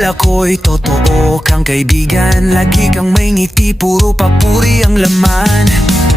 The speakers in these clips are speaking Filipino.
Akala ko'y totoo kang kaibigan. Lagi kang may ngiti, puro papuri ang laman.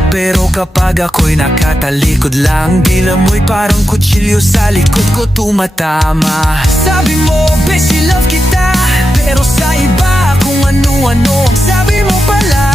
Pero kapag ako'y nakatalikod lang Dila mo'y parang kutsilyo sa likod ko tumatama. Sabi mo, busy love kita. Pero sa iba kung ano-ano ang sabi mo pala.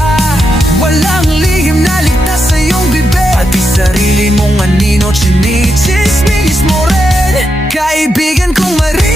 Walang lihim na ligtas sa iyong bibig. Pati sarili mong anino chinichismis mo rin. Kaibigan kong marites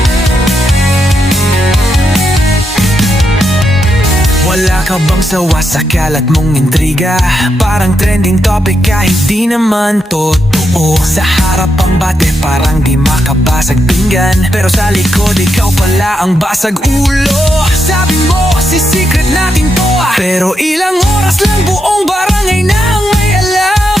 Wala ka bang sawa sa kalat mong intriga? Parang trending topic kahit di naman totoo. Sa harap ang bate parang di makabasag pinggan. Pero sa likod ikaw pala ang basag ulo. Sabi mo si secret natin to ah. Pero ilang oras lang buong barangay na ang may alam?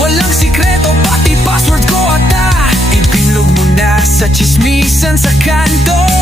Walang sikreto pati password ko ata Ipinlog mo na sa chismisan sa kanto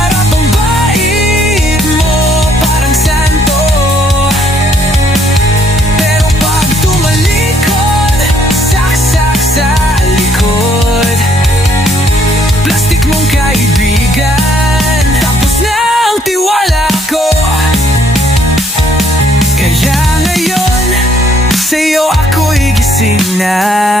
na.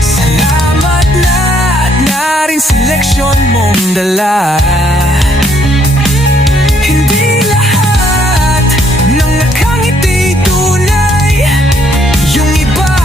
Salamat na na rin seleksyon mong dala. Hindi lahat ng nakangiti tunay. Yung iba,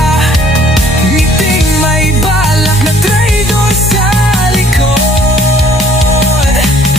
ngiting may balak na traidor sa likod.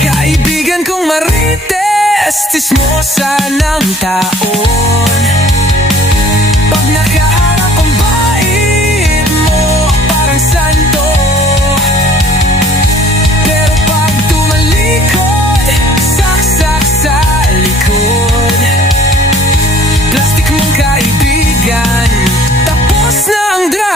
Kaibigan kong marites, tismosa ng taon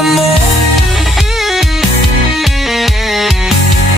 amor